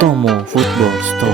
토모 풋볼 스토리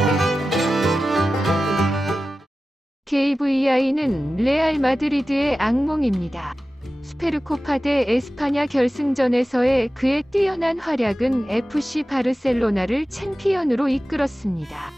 KVI는 레알 마드리드의 악몽입니다. 스페르코파 대 에스파냐 결승전에서의 그의 뛰어난 활약은 FC 바르셀로나를 챔피언으로 이끌었습니다.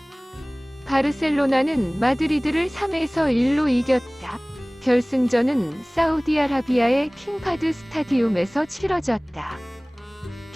바르셀로나는 마드리드를 3에서 1로 이겼다. 결승전은 사우디아라비아의 킹파드 스타디움에서 치러졌다.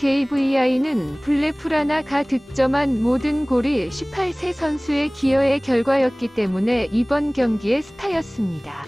KVI는 블레프라나가 득점한 모든 골이 18세 선수의 기여의 결과였기 때문에 이번 경기의 스타였습니다.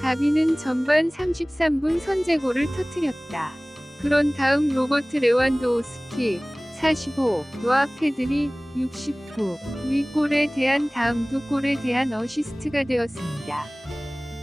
가비는 전반 33분 선제골을 터뜨렸다. 그런 다음 로버트 레완도우스키 45와 페드리 69 윗골에 대한 다음 두 골에 대한 어시스트가 되었습니다.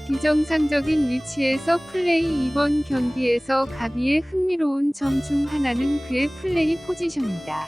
비정상적인 위치에서 플레이 이번 경기에서 가비의 흥미로운 점 중 하나는 그의 플레이 포지션이다.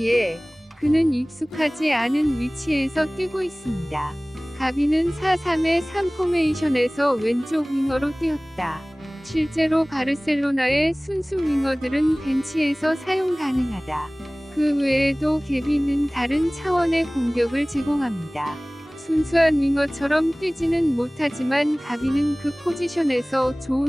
예, 그는 익숙하지 않은 위치에서 뛰고 있습니다. 가비는 4-3의 3 포메이션에서 왼쪽 윙어로 뛰었다. 실제로 바르셀로나의 순수 윙어들은 벤치에서 사용 가능하다. 그 외에도 개비는 다른 차원의 공격을 제공합니다. 순수한 윙어처럼 뛰지는 못하지만 가비는 그 포지션에서 좋은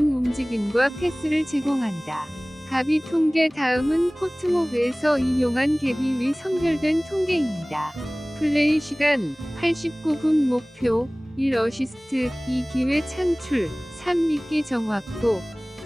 움직임과 패스를 제공한다. 가비 통계 다음은 포트모브에서 인용한 개비 위 선별된 통계입니다. 플레이 시간 89분 목표 1 어시스트 2 기회 창출 3 미끼 정확도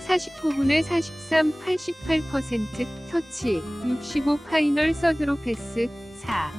49분에 43 88% 터치 65 파이널 서드로 패스 4